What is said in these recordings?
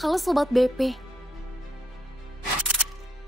Halo Sobat BP.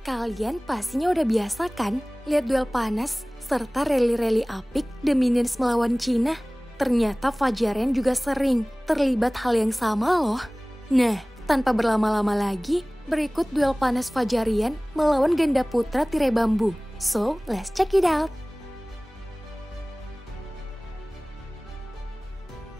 Kalian pastinya udah biasa kan lihat duel panas serta rally-rally apik The Minions melawan Cina? Ternyata Fajarian juga sering terlibat hal yang sama loh. Nah, tanpa berlama-lama lagi, berikut duel panas Fajarian melawan ganda putra tirai bambu. So, let's check it out.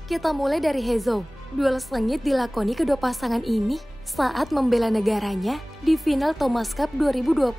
Kita mulai dari Hezo. Duel sengit dilakoni kedua pasangan ini saat membela negaranya di final Thomas Cup 2020.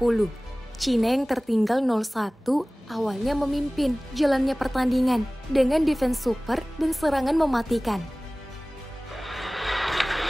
Cina yang tertinggal 0-1 awalnya memimpin jalannya pertandingan dengan defense super dan serangan mematikan.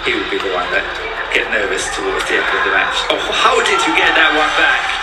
He would be the one that get nervous towards the end of the match. Oh, how did you get that one back?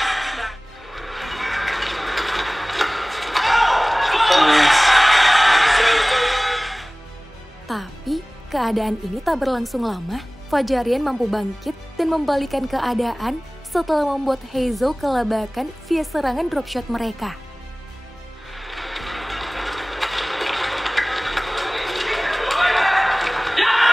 Keadaan ini tak berlangsung lama. Fajarian mampu bangkit dan membalikan keadaan setelah membuat Heizo kelabakan via serangan dropshot mereka.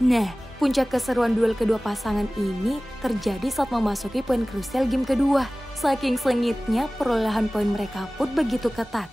Nah, puncak keseruan duel kedua pasangan ini terjadi saat memasuki poin krusial game kedua. Saking sengitnya, perolehan poin mereka pun begitu ketat.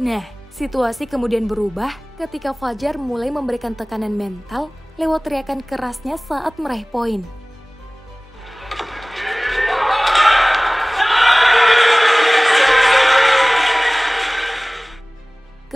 Nah, situasi kemudian berubah ketika Fajar mulai memberikan tekanan mental lewat teriakan kerasnya saat meraih poin.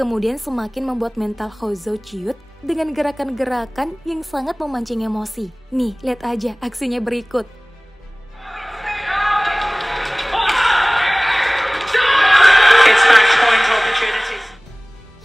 Kemudian semakin membuat mental Hozo ciut dengan gerakan-gerakan yang sangat memancing emosi. Nih, lihat aja aksinya berikut.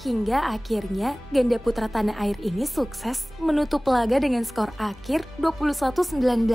Hingga akhirnya ganda putra tanah air ini sukses menutup laga dengan skor akhir 21-19.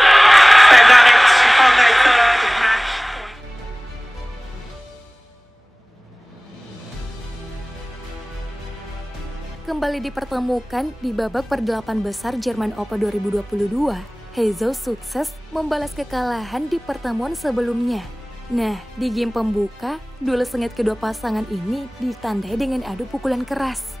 Kembali dipertemukan di babak perdelapan besar Jerman Open 2022, Heizo sukses membalas kekalahan di pertemuan sebelumnya. Nah, di game pembuka, duel sengit kedua pasangan ini ditandai dengan adu pukulan keras.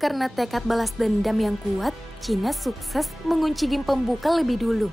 Karena tekad balas dendam yang kuat, Cina sukses mengunci game pembuka lebih dulu.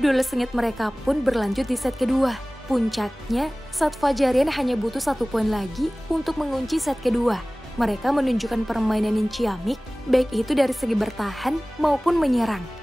Duel sengit mereka pun berlanjut di set kedua. Puncaknya, saat Fajarian hanya butuh satu poin lagi untuk mengunci set kedua. Mereka menunjukkan permainan yang ciamik, baik itu dari segi bertahan maupun menyerang.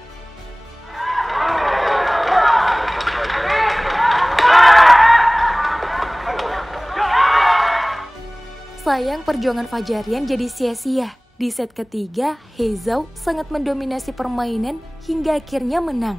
Sayang perjuangan Fajarian jadi sia-sia. Di set ketiga, Hezau sangat mendominasi permainan hingga akhirnya menang.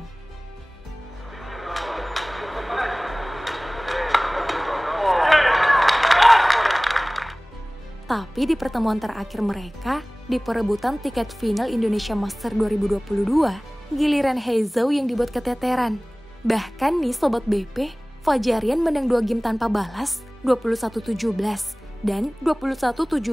Tapi di pertemuan terakhir mereka, di perebutan tiket final Indonesia Master 2022, giliran Hezau yang dibuat keteteran. Bahkan nih Sobat BP, Fajarian menang dua game tanpa balas, 21-17 dan 21-17.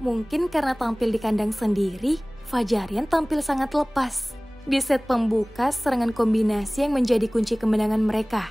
Mungkin karena tampil di kandang sendiri, Fajarian tampil sangat lepas. Di set pembuka, serangan kombinasi yang menjadi kunci kemenangan mereka.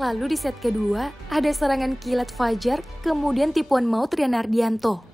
Lalu di set kedua, ada serangan kilat Fajar, kemudian tipuan maut Rian Ardianto.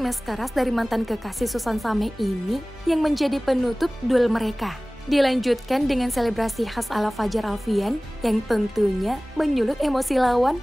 Smash keras dari mantan kekasih Susan Same ini yang menjadi penutup duel mereka. Dilanjutkan dengan selebrasi khas ala Fajar Alfian yang tentunya menyulut emosi lawan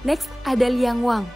Next ada Liang Wang.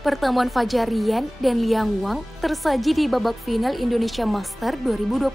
Pertemuan Fajarian dan Liang Wang tersaji di babak final Indonesia Master 2022.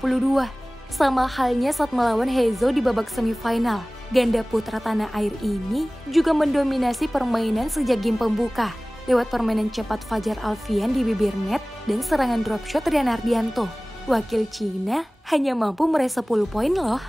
Sama halnya saat melawan Hezo di babak semifinal. Ganda putra tanah air ini juga mendominasi permainan sejak game pembuka lewat permainan cepat Fajar Alfian di bibir net dan serangan drop shot Rian Ardianto. Wakil Cina hanya mampu meraih 10 poin loh.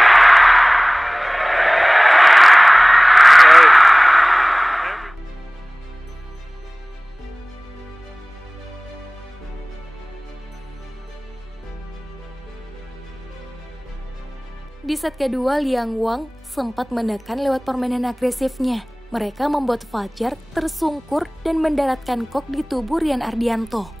Set kedua, Liang Wang sempat menekan lewat permainan agresifnya. Mereka membuat Fajar tersungkur dan mendaratkan kok di tubuh Rian Ardianto.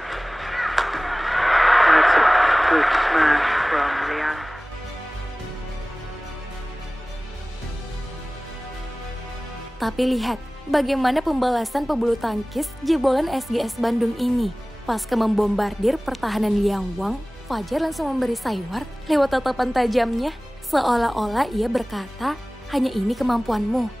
Tapi lihat bagaimana pembalasan pebulu tangkis jebolan SGS Bandung ini. Pasca membombardir pertahanan Liang Wang, Fajar langsung memberi saywar lewat tatapan tajamnya. Seolah-olah ia berkata, hanya ini kemampuanmu.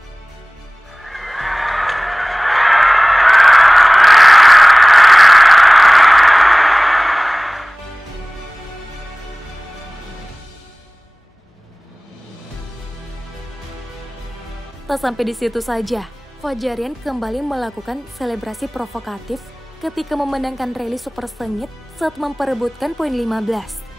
Tak sampai di situ saja, Fajarian kembali melakukan selebrasi provokatif ketika memenangkan rally super sengit saat memperebutkan poin 15.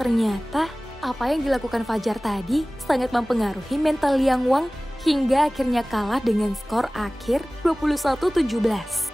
Ternyata apa yang dilakukan Fajar tadi sangat mempengaruhi mental Liang Wang hingga akhirnya kalah dengan skor akhir 21-17.